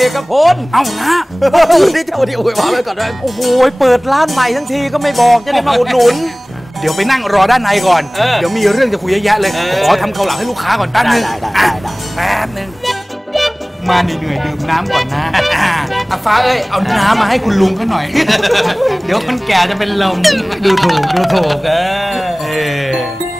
อกพลเอ้านะนี่เจ้าที่อวยวางไว้ก่อนเลยโอ้โหเปิดร้านใหม่ทั้งทีก็ไม่บอกจะได้มาอุดหนุน เดี๋ยวไปนั่งรอด้านในก่อนเออเดี๋ยวมีเรื่องจะคุยเยอะแยะเลยเออขอทำเขาวหลังให้ลูกค้าก่อนแป๊บนึงได้ได้อะได้ได้แป๊บนึงมาเหนื่อยๆดื่มน้ำก่อนนะอะอะฟ้าเอ้ยเอาน้ำมาให้คุณลุงเขาหน่อย เดี๋ยวคนแก่จะเป็นลมดูถูกดูถูกเออเออ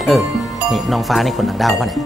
เออนี่น้องฟ้านี่คนต่างดาวป่ะเนี่ย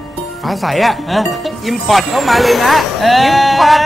ฟ้าใสอะเอออิมพอร์ตเข้ามาเลยนะเออิมพอร์ต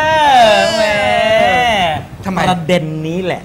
แหมทำไมประเด็นนี้แหละ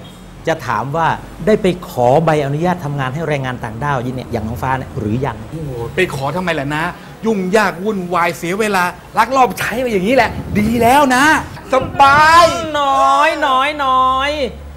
จะถามว่าได้ไปขอใบอนุญาตทำงานให้แรงงานต่างด้าวเนี่ยอย่างน้องฟ้าเนี่ยหรือยังโอ้โหไปขอทำไมล่ะนะ ยุ่งยากวุ่นวายเสียเวลาลักลอบใช้ไปอย่างนี้แหละ ดีแล้วนะ สบายน้อยน้อยน้อย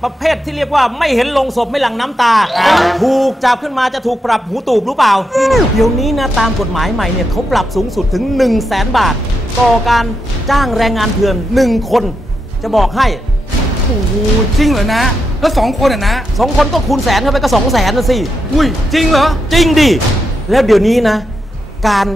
ประเภทที่เรียกว่าไม่เห็นลงศพไม่หลั่งน้ำตาอ้าวถูกจับขึ้นมาจะถูกปรับหูตูบรู้เปล่า เดี๋ยวนี้นะตามกฎหมายใหม่เนี่ยเขาปรับสูงสุดถึง 1 0 0 0 0แสนบาท ต่อการจ้างแรงงานเถื่อนหนึ่งคนจะบอกให้โอ้โหจริงเหรอนะ แล้วสองคนอะนะ สองคนก็คูณแสนเข้าไปก็สองแสนนะสิ อุ้ยจริงเหรอ จริงดิ แล้วเดี๋ยวนี้นะ การ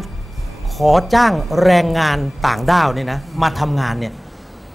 ขอจ้างแรงงานต่างด้าวเนี่ยนะ มาทำงานเนี่ย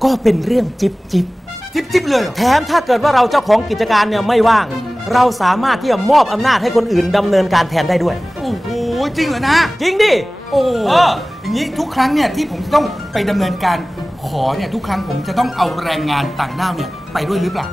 ก็เป็นเรื่องจิบจิบ จิ๊บจิ๊บเลยเหรอแถมถ้าเกิดว่าเราเจ้าของกิจการเนี่ยไม่ว่าง เราสามารถที่จะมอบอำนาจให้คนอื่นดำเนินการแทนได้ด้วย โอ้โหจริงเหรอนะ จริงดิ โอ้เออ อย่างนี้ทุกครั้งเนี่ยที่ผมจะต้องไปดำเนินการขอเนี่ยทุกครั้งผมจะต้องเอาแรงงานต่างด้าวเนี่ยไปด้วยหรือเปล่า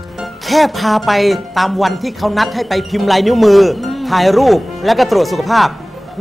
แค่พาไปตามวันที่เขานัดให้ไปพิมพ์ลายนิ้วมืออถ่ายรูปแล้วก็ตรวจสุขภาพ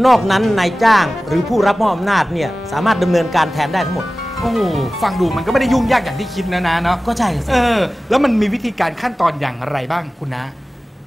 นอกนั้นนายจ้างหรือผู้รับมอบอำนาจเนี่ยสามารถดำเนินการแทนได้ทั้งหมด โอ้โหฟังดูมันก็ไม่ได้ยุ่งยากอย่างที่คิดนะนะเนาะก็ใช่สิเออ แล้วมันมีวิธีการขั้นตอนอย่างไรบ้างคุณนะ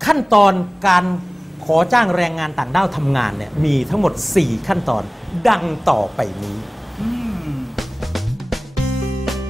ขั้นตอนการขอจ้างแรงงานต่างด้าวทำงานเนี่ยมีทั้งหมด 4 ขั้นตอนดังต่อไปนี้อืม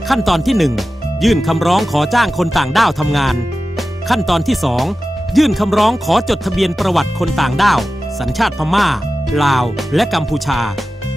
ขั้นตอนที่ 1 ยื่นคำร้องขอจ้างคนต่างด้าวทำงาน ขั้นตอนที่ 2 ยื่นคำร้องขอจดทะเบียนประวัติคนต่างด้าว สัญชาติพม่า ลาว และกัมพูชา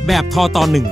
แบบทอตอหนึ่ง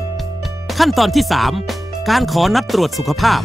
ขั้นตอนที่ 3 การขอนัดตรวจสุขภาพ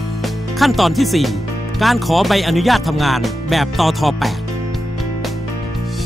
ขั้นตอนที่ 4 การขอใบอนุญาตทำงานแบบตอท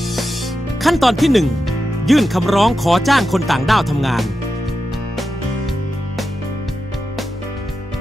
8ขั้นตอนที่ 1 ยื่นคำร้องขอจ้างคนต่างด้าวทำงาน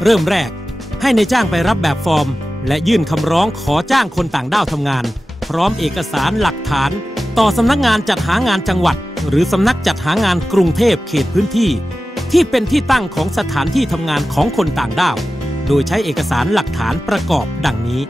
เริ่มแรก ให้ในจ้างไปรับแบบฟอร์ม และยื่นคำร้องขอจ้างคนต่างด้าวทำงาน พร้อมเอกสารหลักฐาน ต่อสำนักงานจัดหางานจังหวัด หรือสำนักจัดหางานกรุงเทพเขตพื้นที่ ที่เป็นที่ตั้งของสถานที่ทำงานของคนต่างด้าว โดยใช้เอกสารหลักฐานประกอบดังนี้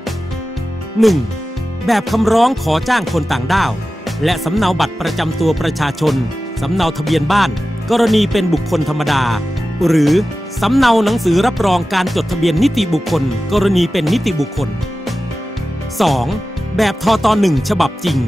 1. แบบคำร้องขอจ้างคนต่างด้าว และสำเนาบัตรประจำตัวประชาชน สำเนาทะเบียนบ้าน กรณีเป็นบุคคลธรรมดา หรือสำเนาหนังสือรับรองการจดทะเบียนนิติบุคคล กรณีเป็นนิติบุคคล 2. แบบทอตอหนึ่งฉบับจริง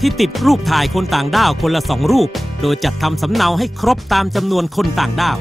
ที่ติดรูปถ่ายคนต่างด้าวคนละสองรูป โดยจัดทำสำเนาให้ครบตามจำนวนคนต่างด้าว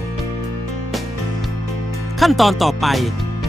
ขั้นตอนต่อไป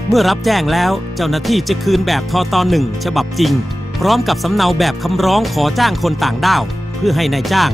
เมื่อรับแจ้งแล้วเจ้าหน้าที่จะคืนแบบทอตอหนึ่งฉบับจริง พร้อมกับสำเนาแบบคำร้องขอจ้างคนต่างด้าว เพื่อให้นายจ้าง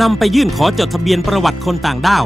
นำไปยื่นขอจดทะเบียนประวัติคนต่างด้าว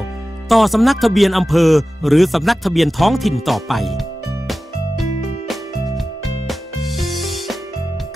ต่อสำนักทะเบียนอำเภอ หรือสำนักทะเบียนท้องถิ่นต่อไป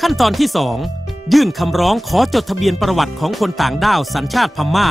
ขั้นตอนที่ 2 ยื่นคำร้องขอจดทะเบียนประวัติของคนต่างด้าวสัญชาติพม่า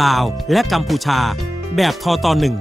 ลาว และกัมพูชา แบบทอตอหนึ่ง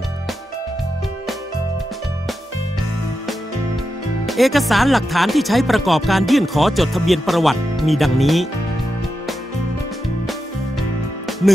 เอกสารหลักฐานที่ใช้ประกอบการยื่นขอจดทะเบียนประวัติมีดังนี้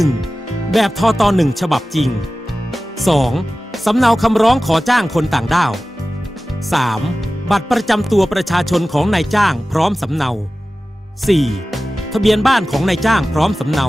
1. แบบทอตอหนึ่งฉบับจริง 2. สำเนาคำร้องขอจ้างคนต่างด้าว 3. บัตรประจำตัวประชาชนของนายจ้างพร้อมสำเนา 4. ทะเบียนบ้านของนายจ้างพร้อมสำเนา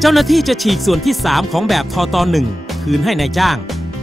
เจ้าหน้าที่จะฉีกส่วนที่ 3 ของแบบทอตอหนึ่งคืนให้ในายจ้าง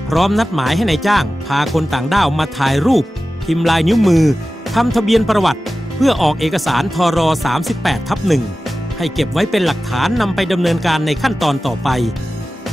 พร้อมนัดหมายให้ในายจ้าง พาคนต่างด้าวมาถ่ายรูป พิมพ์ลายนิ้วมือทำทะเบียนประวัติ เพื่อออกเอกสารทร38ทับหนึ่งให้เก็บไว้เป็นหลักฐานนำไปดำเนินการในขั้นตอนต่อไป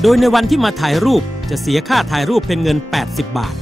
โดยในวันที่มาถ่ายรูปจะเสียค่าถ่ายรูปเป็นเงิน 80 บาท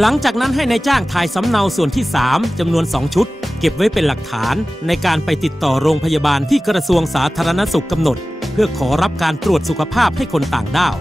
หลังจากนั้นให้ในายจ้างถ่ายสำเนาส่วนที่ 3จำนวน 2 ชุด เก็บไว้เป็นหลักฐานในการไปติดต่อโรงพยาบาลที่กระทรวงสาธารณสุขกำหนด เพื่อขอรับการตรวจสุขภาพให้คนต่างด้าว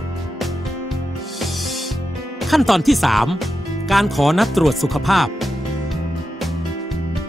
ขั้นตอนที่ 3 การขอนัดตรวจสุขภาพ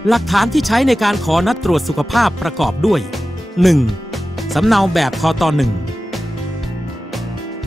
หลักฐานที่ใช้ในการขอนัดตรวจสุขภาพประกอบด้วย 1. สำเนาแบบทอตอหนึ่ง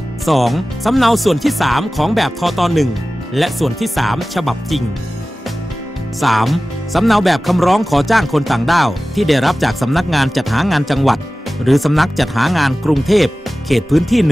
2. สำเนาส่วนที่ 3 ของแบบทอตอ1 และส่วนที่ 3 ฉบับจริง 3. สำเนาแบบคำร้องขอจ้างคนต่างด้าว ที่ได้รับจากสำนักงานจัดหางานจังหวัด หรือสำนักจัดหางานกรุงเทพ เขตพื้นที่ 1-10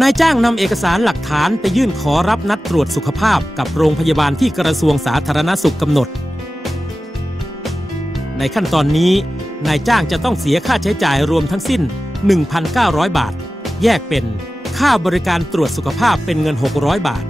นายจ้างนำเอกสารหลักฐานไปยื่นขอรับนัดตรวจสุขภาพกับโรงพยาบาลที่กระทรวงสาธารณสุขกำหนด ในขั้นตอนนี้ นายจ้างจะต้องเสียค่าใช้จ่ายรวมทั้งสิ้น 1,900 บาท แยกเป็น ค่าบริการตรวจสุขภาพเป็นเงิน 600 บาท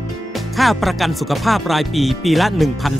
ค่าประกันสุขภาพรายปีปีละ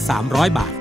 1,300 บาท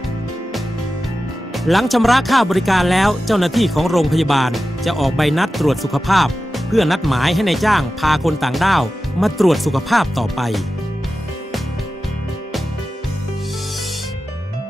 หลังชำระค่าบริการแล้วเจ้าหน้าที่ของโรงพยาบาลจะออกใบนัดตรวจสุขภาพ เพื่อนัดหมายให้ในายจ้างพาคนต่างด้าวมาตรวจสุขภาพต่อไป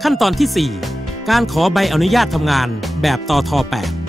ขั้นตอนที่ 4 การขอใบอนุญาตทำงานแบบตท8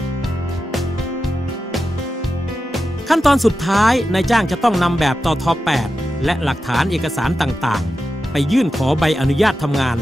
ขั้นตอนสุดท้ายนายจ้างจะต้องนำแบบต่อท8และหลักฐานเอกสารต่างๆ ไปยื่นขอใบอนุญาตทำงาน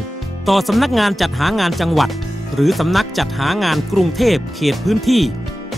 ต่อสำนักงานจัดหางานจังหวัด หรือสำนักจัดหางานกรุงเทพเขตพื้นที่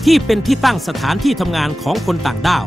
ที่เป็นที่ตั้งสถานที่ทำงานของคนต่างด้าว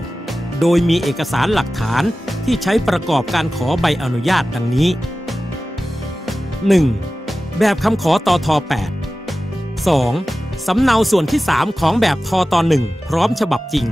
โดยมีเอกสารหลักฐานที่ใช้ประกอบการขอใบอนุญาตดังนี้ 1. แบบคำขอต่อท8 2. สำเนาส่วนที่ 3 ของแบบทอตอ1พร้อมฉบับจริง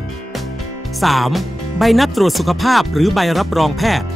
3. ใบนัดตรวจสุขภาพหรือใบรับรองแพทย์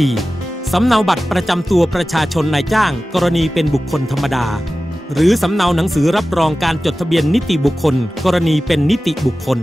4. สำเนาบัตรประจำตัวประชาชนนายจ้าง กรณีเป็นบุคคลธรรมดา หรือสำเนาหนังสือรับรองการจดทะเบียนนิติบุคคล กรณีเป็นนิติบุคคล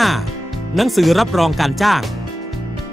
5. หนังสือรับรองการจ้าง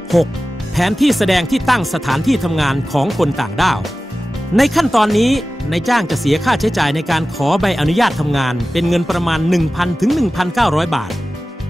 6. แผนที่แสดงที่ตั้งสถานที่ทำงานของคนต่างด้าว ในขั้นตอนนี้นายจ้างจะเสียค่าใช้จ่ายในการขอใบอนุญาตทำงาน เป็นเงินประมาณ 1,000 ถึง 1,900 บาท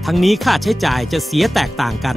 ทั้งนี้ค่าใช้จ่ายจะเสียแตกต่างกัน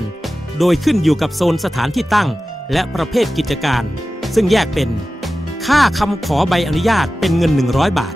โดยขึ้นอยู่กับโซนสถานที่ตั้ง และประเภทกิจการ ซึ่งแยกเป็น ค่าคำขอใบอนุญาตเป็นเงิน 100 บาท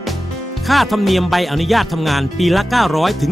ค่าธรรมเนียมใบอนุญาตทำงานปีละ 900 ถึง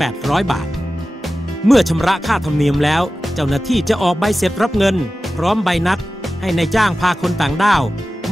1,800 บาท เมื่อชำระค่าธรรมเนียมแล้ว เจ้าหน้าที่จะออกใบเสร็จรับเงิน พร้อมใบนัด ให้ในายจ้างพาคนต่างด้าว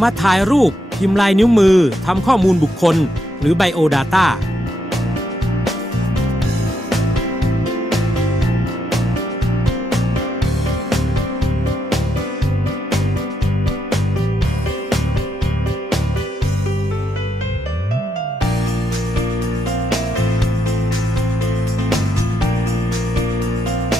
มาถ่ายรูป พิมพ์ลายนิ้วมือทำข้อมูลบุคคล หรือไบโอดาต้า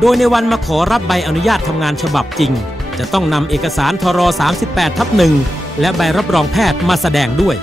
โดยในวันมาขอรับใบอนุญาตทำงานฉบับจริง จะต้องนำเอกสารทร38ทับหนึ่งและใบรับรองแพทย์มาแสดงด้วย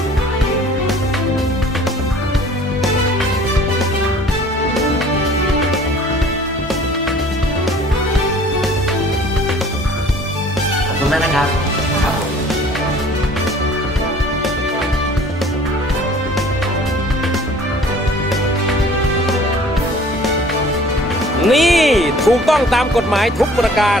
นี่ถูกต้องตามกฎหมายทุกประการ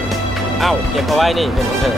เอ้าเก็บเอาไว้นี่เป็นของเธอ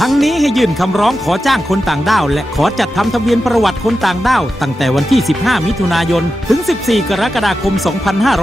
ทั้งนี้ให้ยื่นคำร้องขอจ้างคนต่างด้าว และขอจัดทำทะเบียนประวัติคนต่างด้าว ตั้งแต่วันที่ 15 มิถุนายน ถึง 14 กรกฎาคม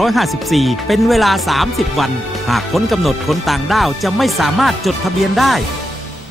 2554 เป็นเวลา 30 วัน หากพ้นกำหนดคนต่างด้าวจะไม่สามารถจดทะเบียนได้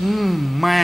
อืมแม่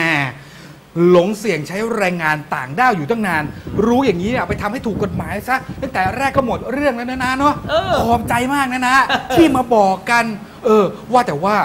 หลงเสี่ยงใช้แรงงานต่างด้าวอยู่ตั้งนาน รู้อย่างนี้เอาไปทำให้ถูกกฎหมายซะตั้งแต่แรกก็หมดเรื่องแล้วนะนะเนาะเออ ขอบใจมากนะนะ ที่มาบอกกัน เออ ว่าแต่ว่า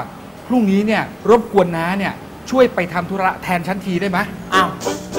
พรุ่งนี้เนี่ยรบกวนน้าเนี่ยช่วยไปทำธุระแทนชั้นทีได้ไหมอ้าว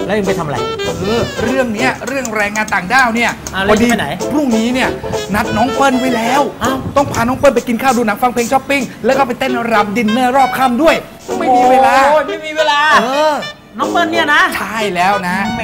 แล้วยังไปทำอะไร เออเรื่องเนี้ยเรื่องแรงงานต่างด้าวเนี่ยอะแล้วจะไปไหนพรุ่งนี้เนี่ยนัดน้องเปิ้ลไว้แล้ว อ้าว ต้องพาน้องเปิ้ลไปกินข้าวดูหนังฟังเพลงช้อปปิ้งแล้วก็ไปเต้นรำดินเนอร์รอบค่ำด้วย ไม่มีเวลา โอ้ยไม่มีเวลา เออ น้องเปิ้ลเนี่ยนะ ใช่แล้วนะแหม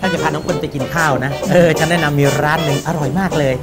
ถ้าจะพาน้องเปิ้ลไปกินข้าวนะ เออ ฉันแนะนำมีร้านหนึ่งอร่อยมากเลย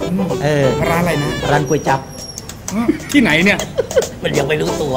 เออ ร้านอะไรนะ ร้านก๋วยจับ ที่ไหนเนี่ย มันยังไม่รู้ตัว